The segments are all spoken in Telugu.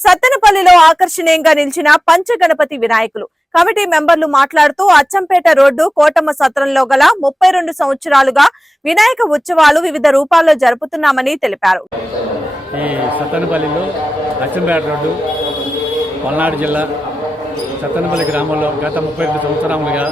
సత్తెనపల్లిలో ఆకర్షణీయంగా నిలిచిన పంచగణపతి వినాయకులు. కమిటీ మెంబర్లు మాట్లాడుతూ అచ్చంపేట రోడ్డు కోటమ్మ సత్రంలో గల ముప్పై రెండు సంవత్సరాలుగా వినాయక ఉత్సవాలు వివిధ రూపాల్లో జరుపుతున్నామని తెలిపారు. ఈ సత్తెనపల్లిలో అచ్చంపేట రోడ్డు పల్నాడు జిల్లా సత్తెనపల్లి గ్రామంలో గత ముప్పై రెండు సంవత్సరాలుగా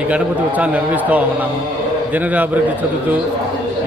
ఈ గణపతి ఉత్సవాన్ని నిర్వహిస్తూ ఉన్నాము. దినదాభివృద్ధి చెందుతూ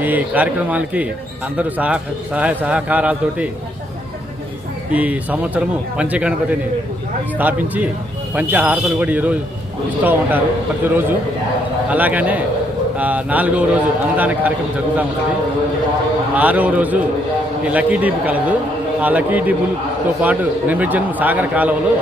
ఈ కార్యక్రమాలకి అందరూ సహా సహాయ సహకారాలతోటి ఈ సంవత్సరము పంచగణపతిని స్థాపించి పంచహారతలు కూడా ఈరోజు ఇస్తూ ఉంటారు ప్రతిరోజు. అలాగనే నాలుగవ రోజు అన్నదాన కార్యక్రమం జరుగుతూ ఉంటుంది. ఆరవ రోజు ఈ లక్కీ డీప్ కలదు. ఆ లక్కీ డీపులతో పాటు నిమజ్జనం సాగర కాలువలో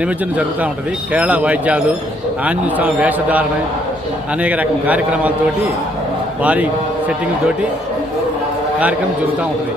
నిమజ్జనం జరుగుతూ ఉంటుంది. కేరళ వాయిద్యాలు ఆంజనేయ స్వామి వేషధారణ అనేక రకం కార్యక్రమాలతోటి భారీ సెట్టింగ్ తోటి కార్యక్రమం జరుగుతూ ఉంటుంది.